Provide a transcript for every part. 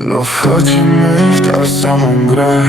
No wchodzimy w tę samą grę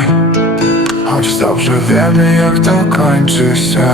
Choć dobrze wiemy jak to kończy się.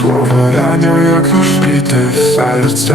Słowa ranią jak już bity w serce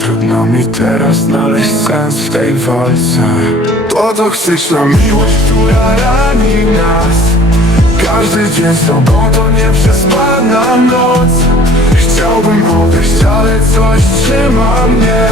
Trudno mi teraz znaleźć sens w tej walce. To toksyczna miłość, która rani nas. Każdy dzień z tobą to nieprzespana noc. Chciałbym odejść, ale coś trzyma mnie.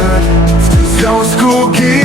W tym związku poznaję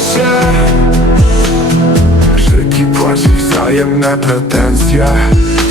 się. Krzyki, płacz i wzajemne pretensje.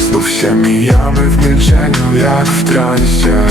Znów się mijamy w milczeniu jak w transie.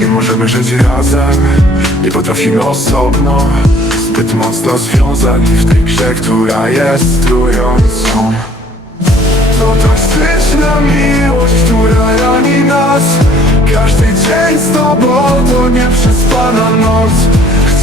Nie możemy żyć razem, nie potrafimy osobno. Zbyt mocno związani w tej grze, która jest trującą. To toksyczna miłość, która rani nas. Każdy dzień z tobą to nieprzespana noc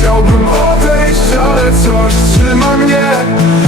Chciałbym odejść, ale coś trzyma mnie.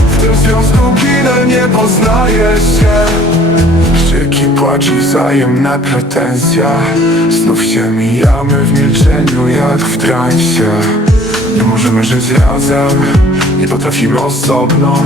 W tym związku ginę, nie poznaję się. Krzyki, płacz i wzajemne pretensje Znów się mijamy w milczeniu jak w transie. Nie możemy żyć razem, nie potrafimy osobno.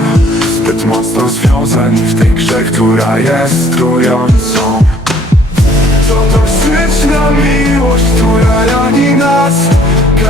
Zbyt mocno związani w tej grze, która jest trującą. To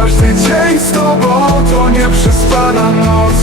Każdy dzień z tobą to nieprzespana noc.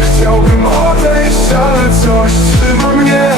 Chciałbym odejść, ale coś trzyma mnie.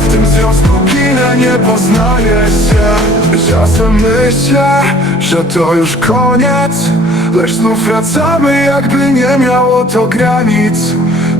W tym związku ginę, nie poznaję się. Czasem myślę, że to już koniec. Lecz znów wracamy jakby nie miało to granic.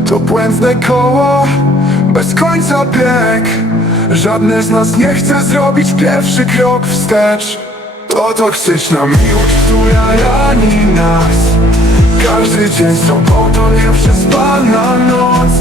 To błędne koło, bez końca bieg. Żadne z nas nie chce zrobić pierwszy krok wstecz To toksyczna miłość, która rani nas. Każdy dzień z tobą to nieprzespana noc.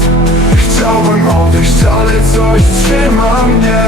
Chciałbym odejść, ale coś trzyma mnie.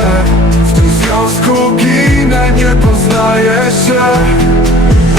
W tym związku ginę, nie poznaję się.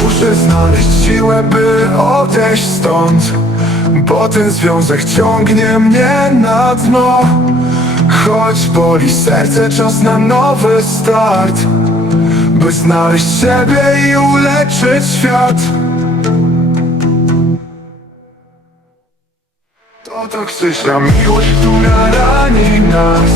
Muszę znaleźć siłę, by odejść stąd Bo ten związek ciągnie mnie na dno. Choć boli serce, czas na nowy start By znaleźć siebie i uleczyć świat. To toksyczna miłość, która rani nas.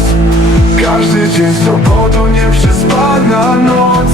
Każdy dzień z tobą to nieprzespana noc.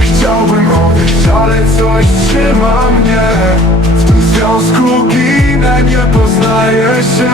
Chciałbym odejść, ale coś trzyma mnie. W tym związku ginę, nie poznaję się